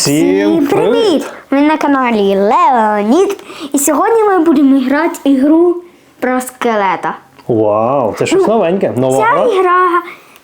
Всім привіт! Ви на каналі Леонід. І сьогодні ми будемо грати ігру про скелета. Вау, це щось новеньке. Нова Ця гра? ігра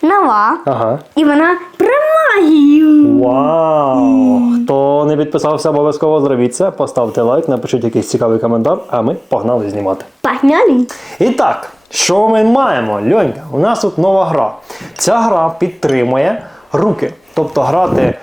нова. Ага. І вона про магію. Вау! Хто не підписався, обов'язково зробіть це. Поставте лайк, напишіть якийсь цікавий коментар, а ми погнали знімати. Погнали. І так, що ми маємо? Льонька, у нас тут нова гра. Ця гра підтримує руки. Тобто грати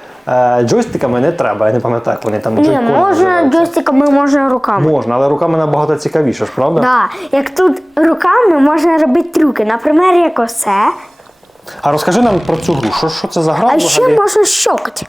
джойстиками не треба. Я не пам'ятаю, як вони там Ні, джойкони можна називаються. джойстиками, можна руками. Можна, але руками набагато цікавіше ж, правда? Да. Як тут руками можна робити трюки. Наприклад, як оце. А розкажи нам про цю гру. Що, що це за гра? А взагалі? ще можна щокати.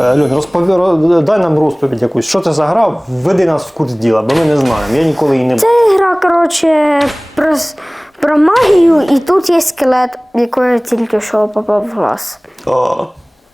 Е, Льонь, розпові... роз- дай нам розповідь якусь. Що це за гра? Введи нас в курс діла, бо ми не знаємо. Я ніколи її не Це гра, коротше, про, с- про магію, і тут є скелет, який тільки що попав в глаз. О,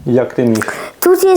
як ти міг? Тут є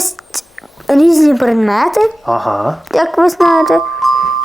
різні предмети, Ага. як ви знаєте.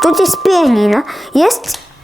Тут є піаніно, є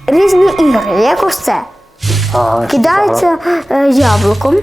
різні ігри, як ось це. гра? Кидається е, яблуком,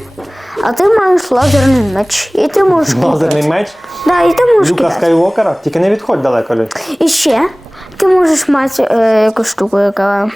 а ти маєш лазерний меч. І ти можеш Лазерний кидати. меч Да, і ти можеш Люка кидати. Скайуокера. Тільки не відходь далеко, Льонь. І ще ти можеш мати е, якусь штуку, яка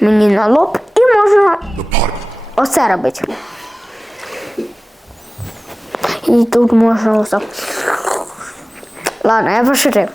мені на лоб, і можна оце робити. І тут можна ось так. Ладно, я поширив.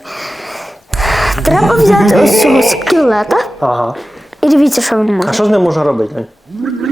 Треба взяти ось цього скелета Ага. і дивіться, що він А що з ним можна робити,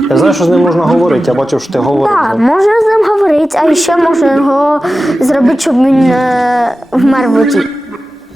Я знаю, що з ним можна говорити, я бачив, що ти говорив. Так, ним. можна з ним говорити, а ще можна його зробити, щоб він е, вмер в воді.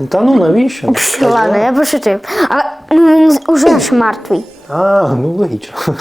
Та ну навіщо? Ладно, я пошутив. Але ну, він вже ж мертвий. А, ну логічно.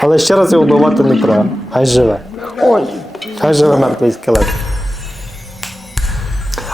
Але ще раз його вбивати не треба. Хай живе. Ой. Хай живе мертвий скелет.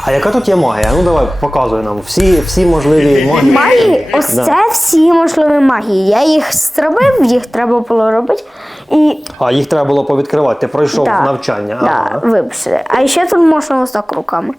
А яка тут є магія? Ну давай показуй нам всі, всі можливі магії. Магії, ось Да. це всі можливі магії. Я їх зробив, їх треба було робити. І А їх треба було повідкривати. Ти пройшов да, навчання. Да, вибачте. А ще тут можна ось так руками.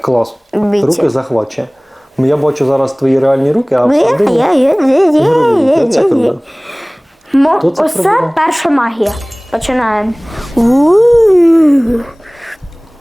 Клас. Бійці. Руки захвачує. Ну, Я бачу зараз твої реальні руки, а Ну, я- всередині я- я- я- я- ігрові руки. я- Оце я- я. Мо- Хто це Ось це перша магія. Починаємо.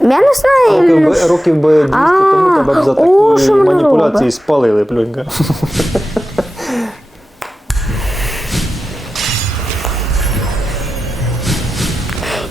Я не знаю. Років би, років би 200 тому тебе б за о, такі що воно маніпуляції робить? спалили, плюнька.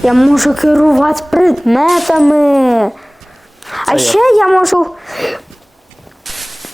Я можу керувати предметами. А як? ще я можу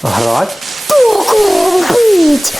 Грать? току робити.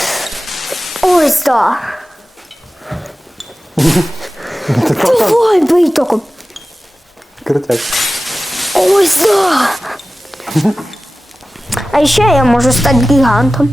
Ось так. Давай бий током. Крутяк. Ось так. А ще я можу стати гігантом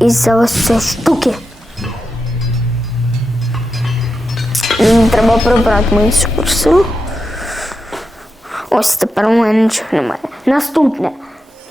із-за ось цієї штуки. Мені треба прибрати мою курсу. Ось тепер у мене нічого немає. Наступне.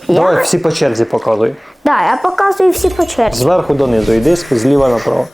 Давай Я, всі по черзі показуй. да, я показую всі по черзі. Зверху донизу, йди зліва направо.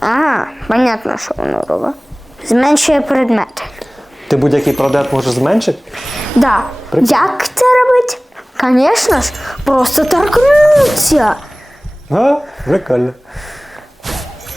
Ага, понятно, що воно робить. Зменшує предмети. Ти будь-який предмет можеш зменшити? Да. Прикольно. Як це робити? Звісно ж, просто торкнуться. А, прикольно.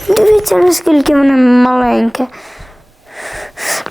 Дивіться, наскільки воно маленьке.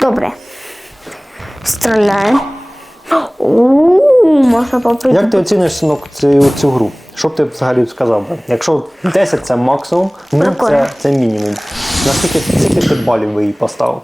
Добре. Стріляємо. Ууу, можна попити. Як ти оціниш синок цю, цю гру? Що б ти взагалі сказав? би? Якщо 10 це максимум, ну Прикольно. це, це мінімум. Наскільки скільки ти балів би їй поставив?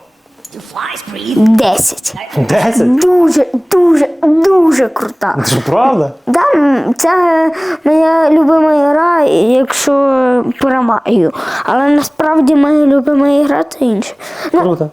Десять. 10? Дуже, дуже, дуже крута. Це ж правда? Да, м, це моя любима гра, якщо про магію. Але насправді моя любима гра це інше. Ну, Круто.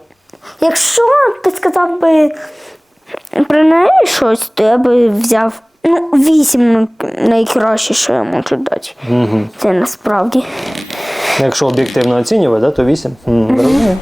Якщо ти сказав би про неї щось, то я би взяв ну, вісім найкраще, що я можу дати. Угу. Це насправді. Якщо об'єктивно оцінювати, да, то 8. М, розумію.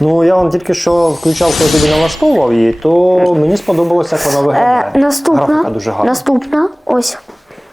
Ну, я вам тільки що включав, коли тобі налаштовував її, то мені сподобалося, як вона виглядає. Е, наступна, Графіка дуже гарна. наступна, ось.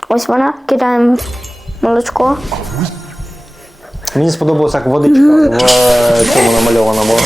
Ось вона. Кидаємо молочко. Мені сподобалося, як водичка в е, цьому намальована була.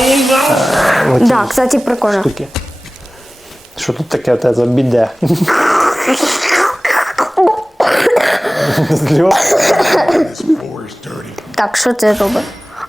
Е, в Так, кстати, прикольно. штуці. Що тут таке те за біде? Так, що це робить?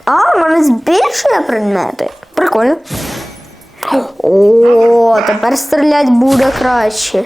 А, вона збільшує предмети. Прикольно. О, тепер стріляти буде краще.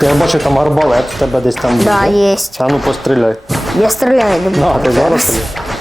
Я бачу, там арбалет в тебе десь там. Да, єсть. А ну постріляй. Я стріляю не буду. А, ти зараз?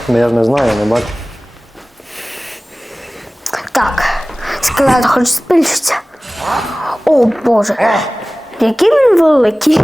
Ну, Я ж не знаю, не бачу. Так, скелет хоч збільшиться. О Боже. Який він великий.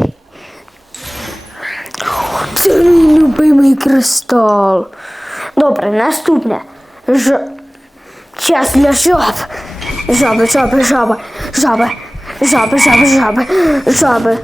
Це мій любимий кристал. Добре, наступне. Ж... Час для жаб. Жаби, жаби, жаби, жаби, жаби, жаби, жаби, жаби.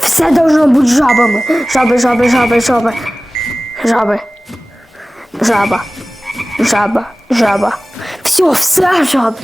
Все должно бути жабами. Жаби, жаби, жаби, жаби. Жаби. Жаба. Жаба, жаба. Все, все жаби.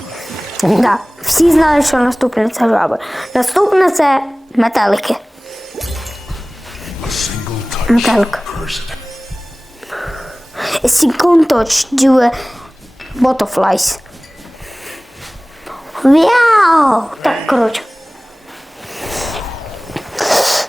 Да. Всі знають, що наступне це жаби. Наступне це метелики. Метелик. Single touch do butterflies. Вяу! Так, коротше.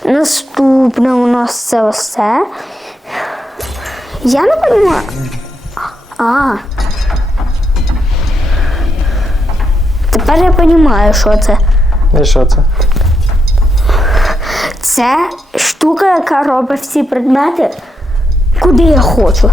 Наступне у нас це це. Я не розумію. А. Тепер я розумію, що це. І що це? Це штука, яка робить всі предмети, куди я хочу.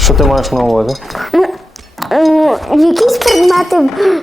Що ти маєш на увазі? Е, якісь предмети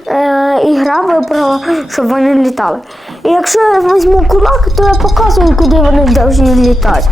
е, ігра вибрала, щоб вони літали. І якщо я візьму кулак, то я показую, куди вони повинні літати.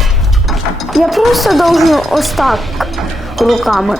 Я просто должен ось так руками.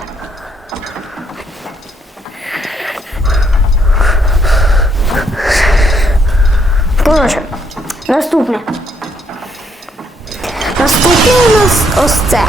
Коротше, наступне. Наступне у нас ось це.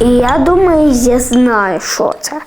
І я думаю, я знаю, що це.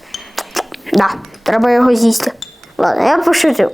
Да, треба його з'їсти. Ладно, я пошутив.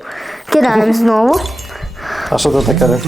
Кидаємо знову. А що це таке?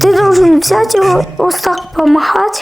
Ти должен взяти його ось так помахати.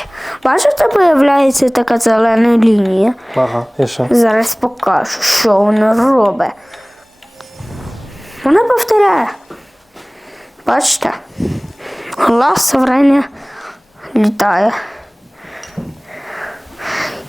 Тебе з'являється така зелена лінія. Ага, і що? Зараз покажу, що воно робить. Вона повторяє. Бачите? Глаз все время літає.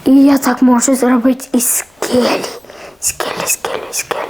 І я так можу зробити із скелі. Скелі, скелі, скелі.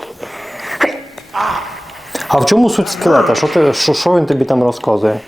А в чому суть скелета? Що, ти, що, що він тобі там розказує?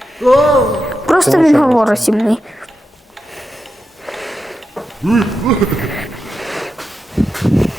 Просто Тому він що- говорить зі мною.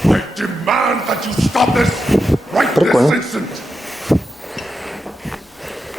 I demand that you stop this right Прикольно. this instant.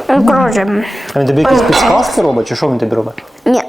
Ну, коротше, А він тобі якісь підсказки робить, чи що він тобі робить? ні.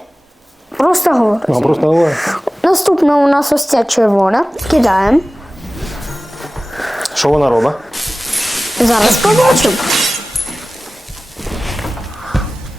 Просто говорить. Ну, просто говорить. Наступна у нас ось ця червона. Кидаємо. Що вона робить? Зараз побачимо.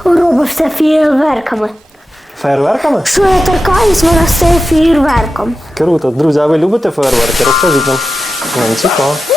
Робить все фєєрверками. Фейерверками? Що я торкаюсь, вона стає фєєрверком. Круто. Друзі, а ви любите фейерверки? Розкажіть нам. Нам цікаво.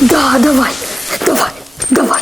Да, давай, давай, давай.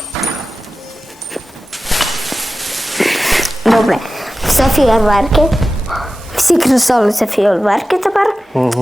Добре. Це фєєрверки. Всі кристали це тепер.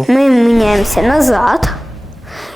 Ми міняємося назад.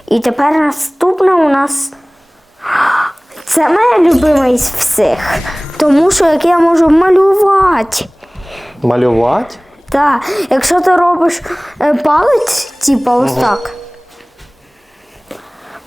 І тепер наступна у нас. Це моя любима із всіх. Тому що як я можу малювати. Малювати? Так, якщо ти робиш е, палець, типа ось так.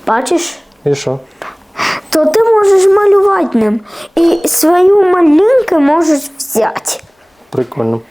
Бачиш? І що? то ти можеш малювати ним. І свою малюнки можеш взяти Прикольно.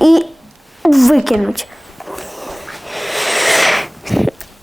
І викинути.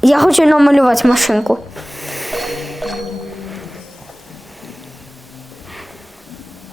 Я хочу намалювати машинку.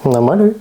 Намалюй.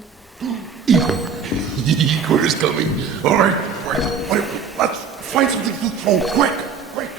Igor is coming. All right, all right, all right. Let's find something to throw quick, quick.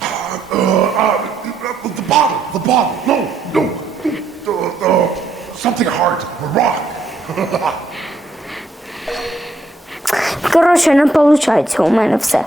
Uh, uh, uh, the bottle, the bottle. No, no. Uh, uh, something hard, a rock. Коротше, не виходить у мене все.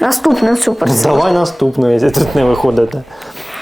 Наступна супер. Давай наступну, якщо тут не виходите.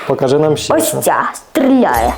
Покажи нам ще. Ось ця стріляє.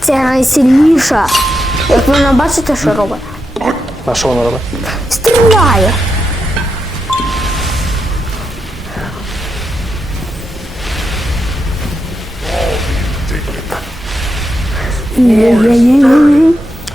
Це найсильніша. Як вона бачите, що робить? А що воно робить? Стріляє.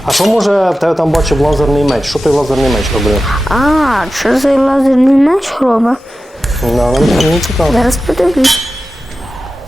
А що може в там бачив лазерний меч? Що той лазерний меч робив? А, що за лазерний меч робить? Да, нам мені цікаво. Зараз подивлюсь.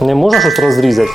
Не можна щось розрізати?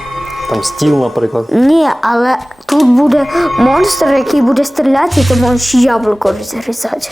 Там стіл, наприклад. Ні, але тут буде монстр, який буде стріляти, і ти можеш яблуко розрізати.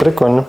Прикольно.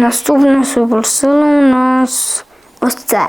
Наступна суперсила у нас ось це.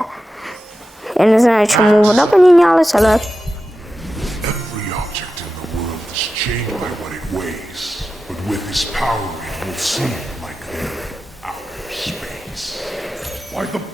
Я не знаю, чому вона помінялась, але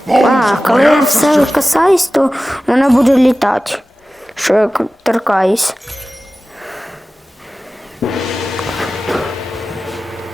а, коли я все касаюсь, то вона буде літати. Що я торкаюсь.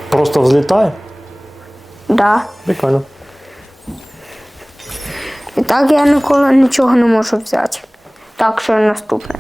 Просто взлітає? Да. Прикольно. І так я ніколи нічого не можу взяти. Так, що наступне.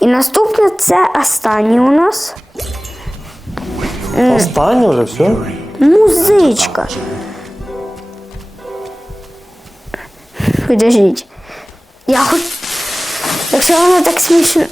І наступне це останнє у нас Останнє вже все. музичка. Підождіть. Я хоч. Якщо воно так смішно.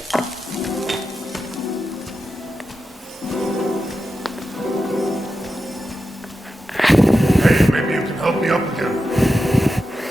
Help me up again.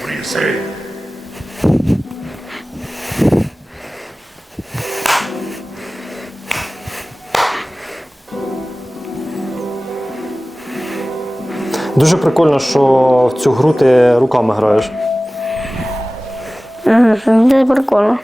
What do you say? Дуже прикольно, що в цю гру ти руками граєш. Мгм, Це прикольно.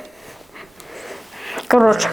Коротше.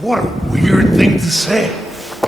What a weird thing to say.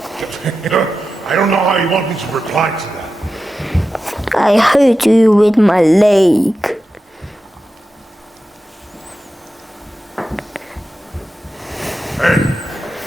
I don't know how you want me to reply to that. I hurt you with my leg. Hey,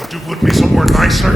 would you put me somewhere nicer?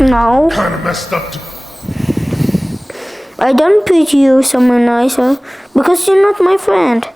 No. Kind of messed up to... I don't put you somewhere nicer because you're not my friend.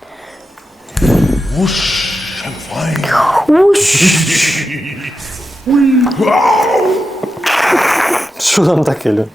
Whoosh, I'm flying. Whoosh. Що там таке, Лю?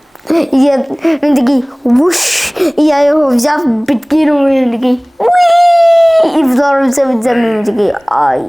Я, він такий вуш, і я його взяв, підкинув, і він такий уі, і вдарився від землі, він такий ай.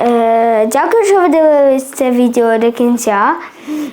Е, дякую, що ви дивились це відео до кінця.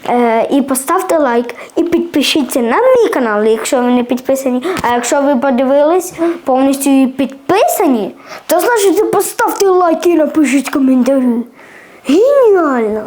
Е, і поставте лайк, і підпишіться на мій канал, якщо ви не підписані. А якщо ви подивились повністю і підписані, то значить поставте лайк і напишіть коментарі. Геніально!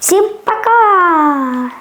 Всім пока!